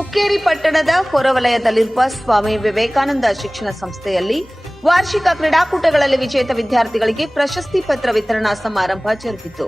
ಇಕ್ಕೇರಿ ಪಟ್ಟಣದ ಹೊರವಲಯದಲ್ಲಿರುವ ಸ್ವಾಮಿ ವಿವೇಕಾನಂದ ಶಿಕ್ಷಣ ಸಂಸ್ಥೆಯಲ್ಲಿ ವಾರ್ಷಿಕ ಕ್ರೀಡಾಕೂಟಗಳಲ್ಲಿ ವಿಜೇತ ವಿದ್ಯಾರ್ಥಿಗಳಿಗೆ ಪ್ರಶಸ್ತಿ ಪತ್ರ ವಿತರಣಾ ಸಮಾರಂಭ ಜರುಗಿತು.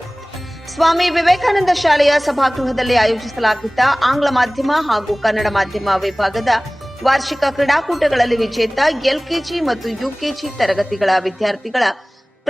ಸ್ವಾಮಿ ವಿವೇಕಾನಂದ ಶಾಲೆಯ ಸಭಾಗೃಹದಲ್ಲಿ ಆಯೋಜಿಸಲಾಗಿದ್ದ ಆಂಗ್ಲ ಮಾಧ್ಯಮ ಹಾಗೂ ಕನ್ನಡ ಮಾಧ್ಯಮ ವಿಭಾಗದ ವಾರ್ಷಿಕ ಕ್ರೀಡಾಕೂಟಗಳಲ್ಲಿ ವಿಜೇತ ಎಲ್ಕೆಜಿ ಮತ್ತು ಯುಕೆಜಿ ತರಗತಿಗಳ ವಿದ್ಯಾರ್ಥಿಗಳ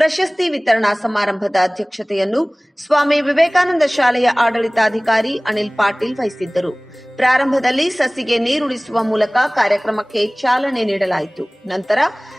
ಪ್ರಶಸ್ತಿ ವಿತರಣಾ ಸಮಾರಂಭದ ಅಧ್ಯಕ್ಷತೆಯನ್ನು ಸ್ವಾಮಿ ವಿವೇಕಾನಂದ ಶಾಲೆಯ ಆಡಳಿತಾಧಿಕಾರಿ ಅನಿಲ್ ಪಾಟೀಲ್ ವಹಿಸಿದ್ದರು. ಪ್ರಾರಂಭದಲ್ಲಿ ಸಸಿಗೆ ನೀರುಳಿಸುವ ಮೂಲಕ ಕಾರ್ಯಕ್ರಮಕ್ಕೆ ಚಾಲನೆ ನೀಡಲಾಯಿತು. ನಂತರ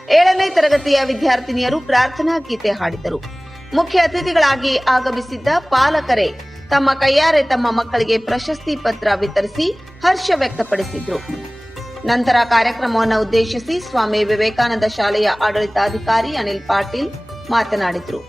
ಏಳನೇ ತರಗತಿಯ ವಿದ್ಯಾರ್ಥಿನಿಯರು ಪ್ರಾರ್ಥನಾ ಗೀತೆ ಹಾಡಿದರು. ಮುಖ್ಯ ಅತಿಥಿಗಳಾಗಿ ಆಗಮಿಸಿದ್ದ ಪಾಲಕರೇ, ತಮ್ಮ ಕೈಯಾರೆ ತಮ್ಮ ಮಕ್ಕಳಿಗೆ ಪ್ರಶಸ್ತಿ ಪತ್ರ ವಿತರಿಸಿ ಹರ್ಷ ವ್ಯಕ್ತಪಡಿಸಿದ್ರು. ನಂತರ ಕಾರ್ಯಕ್ರಮವನ್ನು ಉದ್ದೇಶಿಸಿ ಸ್ವಾಮಿ ವಿವೇಕಾನಂದ ಶಾಲೆಯ ಆಡಳಿತಾಧಿಕಾರಿ ಅನಿಲ್ ಪಾಟೀಲ್ ಮಾತನಾಡಿದರು.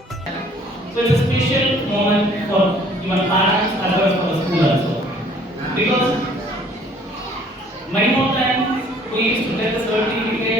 ವಿತ್ ಎ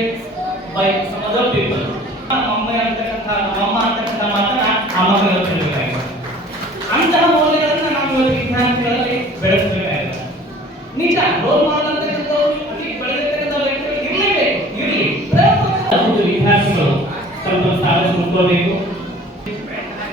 ಉತ್ತರಬೇಕು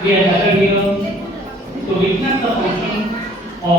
ಗೆಳೆಯರೇ ತೋ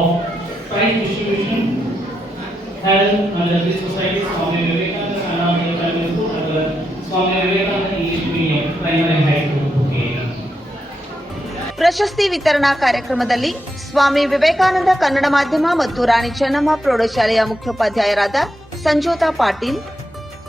ಪ್ರಶಸ್ತಿ ವಿತರಣಾ ಕಾರ್ಯಕ್ರಮದಲ್ಲಿ ಸ್ವಾಮಿ ವಿವೇಕಾನಂದ ಕನ್ನಡ ಮಾಧ್ಯಮ ಮತ್ತು ರಾಣಿ ಚೆನ್ನಮ್ಮ ಪ್ರೌಢಶಾಲೆಯ ಮುಖ್ಯೋಪಾಧ್ಯಾಯರಾದ ಸಂಜೋತಾ ಪಾಟೀಲ್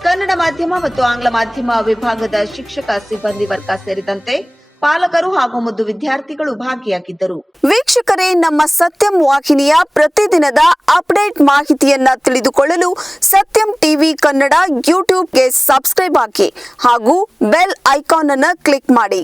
ಕನ್ನಡ ಮಾಧ್ಯಮ ಮತ್ತು ಆಂಗ್ಲ ಮಾಧ್ಯಮ ವಿಭಾಗದ ಶಿಕ್ಷಕ ಸಿಬ್ಬಂದಿ ವರ್ಗ ಸೇರಿದಂತೆ ಪಾಲಕರು ಹಾಗೂ ಮುದ್ದು ವಿದ್ಯಾರ್ಥಿಗಳು ಭಾಗಿಯಾಗಿದ್ದರು. ವೀಕ್ಷಕರೇ, ನಮ್ಮ ಸತ್ಯಂ ವಾಹಿನಿಯ ಪ್ರತಿದಿನದ ಅಪ್ಡೇಟ್ ಮಾಹಿತಿಯನ್ನ ತಿಳಿದುಕೊಳ್ಳಲು ಸತ್ಯಂ ಟಿವಿ ಕನ್ನಡ ಯೂಟ್ಯೂಬ್ಗೆ ಸಬ್ಸ್ಕ್ರೈಬ್ ಹಾಕಿ ಹಾಗೂ ಬೆಲ್ ಐಕಾನ್ ಅನ್ನು ಕ್ಲಿಕ್ ಮಾಡಿ.